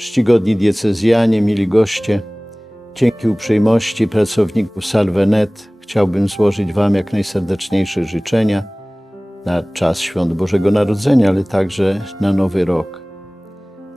czcigodni diecezjanie, mili goście, dzięki uprzejmości pracowników Salvenet chciałbym złożyć Wam jak najserdeczniejsze życzenia na czas Świąt Bożego Narodzenia, ale także na Nowy Rok.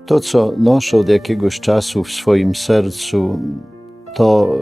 To, co noszę od jakiegoś czasu w swoim sercu, to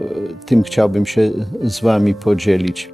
tym chciałbym się z Wami podzielić.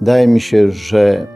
Wydaje mi się, że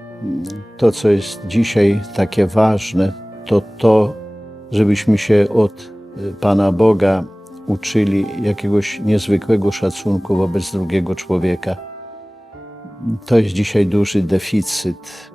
to, co jest dzisiaj takie ważne, to to, żebyśmy się od Pana Boga uczyli jakiegoś niezwykłego szacunku wobec drugiego człowieka. To jest dzisiaj duży deficyt.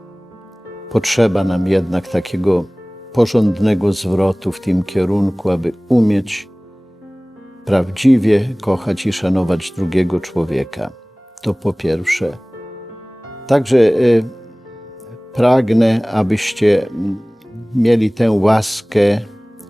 Potrzeba nam jednak takiego porządnego zwrotu w tym kierunku, aby umieć prawdziwie kochać i szanować drugiego człowieka. To po pierwsze. Także y, pragnę, abyście mieli tę łaskę,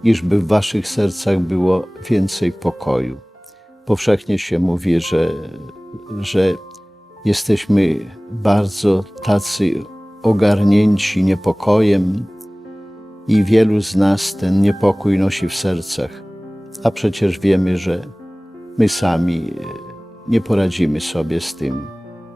iżby w waszych sercach było więcej pokoju. Powszechnie się mówi, że, że jesteśmy bardzo tacy ogarnięci niepokojem i wielu z nas ten niepokój nosi w sercach. A przecież wiemy, że my sami nie poradzimy sobie z tym.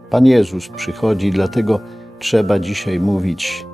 Pan Jezus przychodzi, dlatego trzeba dzisiaj mówić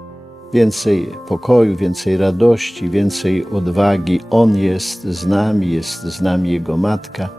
więcej pokoju, więcej radości, więcej odwagi. On jest z nami, jest z nami Jego Matka.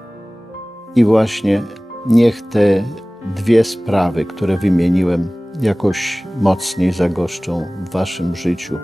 I właśnie niech te dwie sprawy, które wymieniłem, jakoś mocniej zagoszczą w Waszym życiu.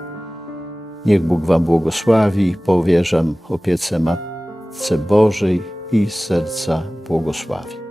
Niech Bóg Wam błogosławi. Powierzam opiece Matce Bożej i serca błogosławi.